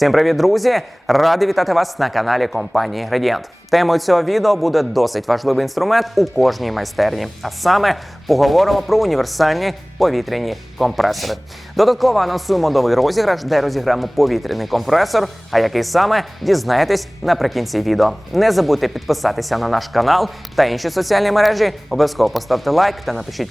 Всім привіт, друзі! Радий вітати вас на каналі компанії Градієнт. Темою цього відео буде досить важливий інструмент у кожній майстерні. А саме поговоримо про універсальні повітряні компресори. Додатково анонсуємо новий розіграш, де розіграємо повітряний компресор. А який саме дізнаєтесь наприкінці відео. Не забудьте підписатися на наш канал та інші соціальні мережі. Обов'язково поставте лайк та напишіть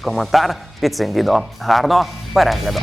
коментар під цим відео. Гарного перегляду!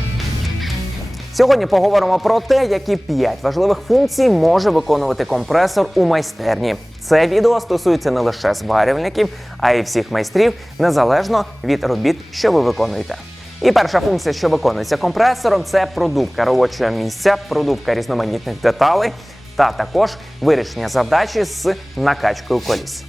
Сьогодні поговоримо про те, які 5 важливих функцій може виконувати компресор у майстерні. Це відео стосується не лише зварювальників, а й всіх майстрів, незалежно від робіт, що ви виконуєте. І перша функція, що виконується компресором, це продувка робочого місця, продувка різноманітних деталей та також вирішення задачі з накачкою коліс.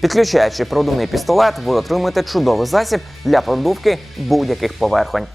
Підключаючи продувний пістолет, ви отримаєте чудовий засіб для продувки будь-яких поверхонь.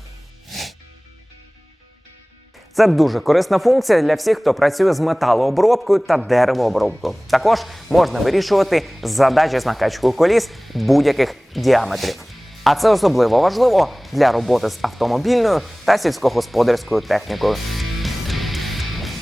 Це дуже корисна функція для всіх, хто працює з металообробкою та деревообробкою. Також можна вирішувати задачі з накачкою коліс будь-яких діаметрів. А це особливо важливо для роботи з автомобільною та сільськогосподарською технікою.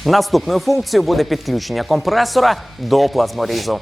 Наступною функцією буде підключення компресора до плазморізу.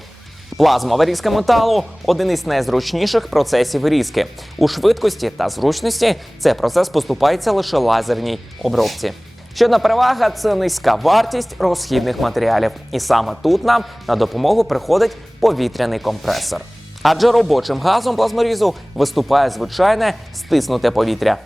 Плазма вирізка металу один із найзручніших процесів вирізки. У швидкості та зручності цей процес поступається лише лазерній обробці. Ще одна перевага це низька вартість розхідних матеріалів. І саме тут нам на допомогу приходить повітряний компресор. Адже робочим газом плазморізу виступає звичайне стиснуте повітря.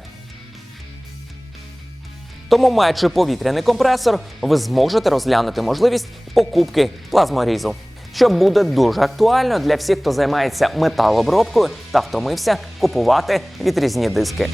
Тому, маючи повітряний компресор, ви зможете розглянути можливість покупки плазморізу, що буде дуже актуально для всіх, хто займається металообробкою та втомився купувати відрізні диски.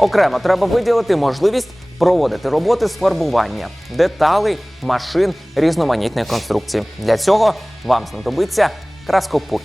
Окремо треба виділити можливість проводити роботи з фарбування деталей, машин різноманітних конструкцій. Для цього вам знадобиться краскопульт.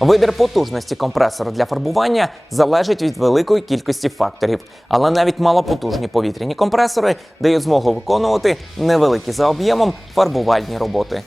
Вибір потужності компресора для фарбування залежить від великої кількості факторів, але навіть малопотужні повітряні компресори дають змогу виконувати невеликі за об'ємом фарбувальні роботи.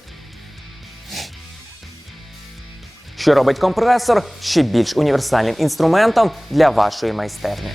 Що робить компресор ще більш універсальним інструментом для вашої майстерні.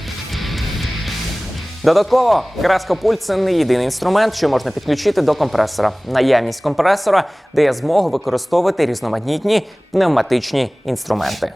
Додатково, краскопульт це не єдиний інструмент, що можна підключити до компресора. Наявність компресора дає змогу використовувати різноманітні пневматичні інструменти,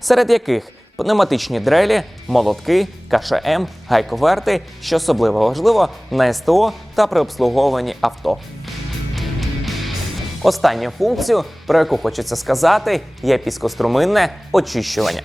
серед яких пневматичні дрелі, молотки, КШМ, гайковерти, що особливо важливо на СТО та при обслуговуванні авто. Останню функцію, про яку хочеться сказати, є піскоструминне очищування.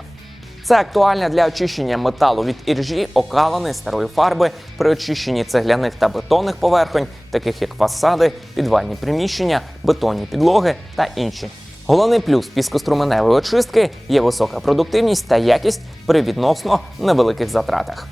Це актуально для очищення металу від іржі, окалини, старої фарби при очищенні цегляних та бетонних поверхонь, таких як фасади, підвальні приміщення, бетонні підлоги та інші. Головний плюс піскоструменевої очистки є висока продуктивність та якість при відносно невеликих затратах.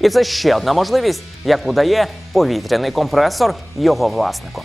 І це ще одна можливість, яку дає повітряний компресор його власнику.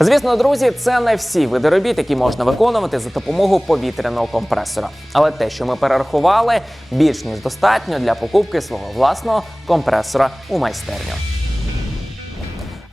Звісно, друзі, це не всі види робіт, які можна виконувати за допомогою повітряного компресора. Але те, що ми перерахували, більш ніж достатньо для покупки свого власного компресора у майстерню.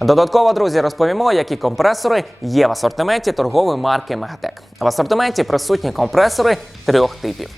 Додатково, друзі, розповімо, які компресори є в асортименті торгової марки Megatech. В асортименті присутні компресори трьох типів.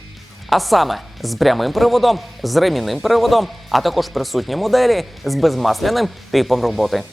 А саме з прямим приводом, з ремінним приводом, а також присутні моделі з безмасляним типом роботи.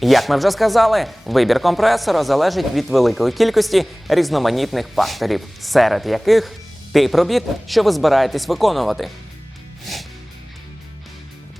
Як ми вже сказали, вибір компресора залежить від великої кількості різноманітних факторів, серед яких тип робіт, що ви збираєтесь виконувати,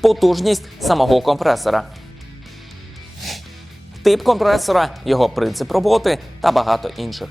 потужність самого компресора, тип компресора, його принцип роботи та багато інших.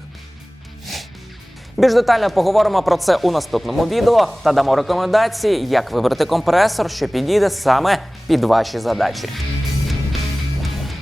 Більш детально поговоримо про це у наступному відео та дамо рекомендації, як вибрати компресор, що підійде саме під ваші задачі.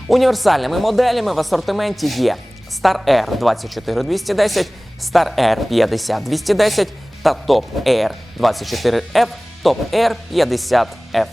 Універсальними моделями в асортименті є Star Air 24210, Star Air 50210 та Top Air 24F, Top Air 50F.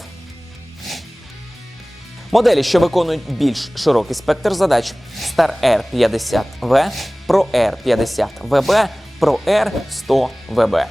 Моделі, що виконують більш широкий спектр задач: Star Air 50V, Pro Air 50 VB, Pro Air 100 VB.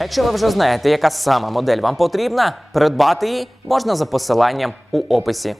Якщо ви вже знаєте, яка саме модель вам потрібна, придбати її можна за посиланням у описі.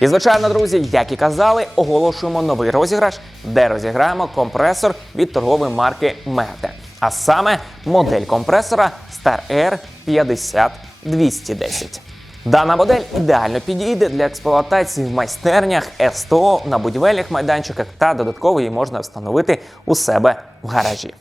І, звичайно, друзі, як і казали, оголошуємо новий розіграш, де розіграємо компресор від торгової марки Megatech. А саме модель компресора Star Air 50210. Дана модель ідеально підійде для експлуатації в майстернях, СТО, на будівельних майданчиках та додатково її можна встановити у себе в гаражі.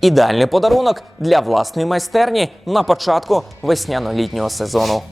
Ідеальний подарунок для власної майстерні на початку весняно-літнього сезону.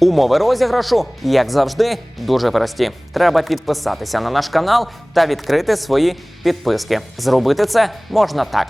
Умови розіграшу, як завжди, дуже прості. Треба підписатися на наш канал та відкрити свої підписки. Зробити це можна так.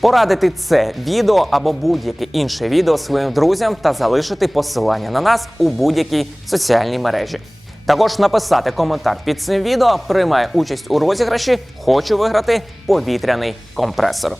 Порадити це відео або будь-яке інше відео своїм друзям та залишити посилання на нас у будь-якій соціальній мережі. Також написати коментар під цим відео, приймає участь у розіграші, хочу виграти повітряний компресор.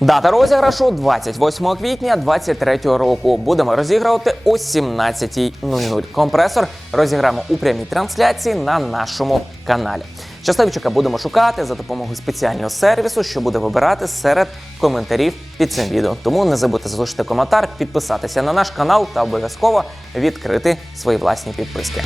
Дата розіграшу 28 квітня 2023 року. Будемо розігрувати о 17.00. Компресор розіграємо у прямій трансляції на нашому каналі. Щасливчика будемо шукати за допомогою спеціального сервісу, що буде вибирати серед коментарів під цим відео. Тому не забудьте залишити коментар, підписатися на наш канал та обов'язково відкрити свої власні підписки.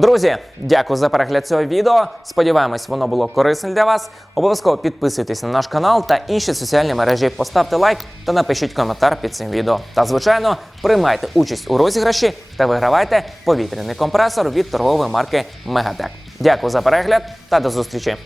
Друзі, дякую за перегляд цього відео. Сподіваємось, воно було корисне для вас. Обов'язково підписуйтесь на наш канал та інші соціальні мережі. Поставте лайк та напишіть коментар під цим відео. Та звичайно, приймайте участь у розіграші та вигравайте повітряний компресор від торгової марки Мегатек. Дякую за перегляд та до зустрічі.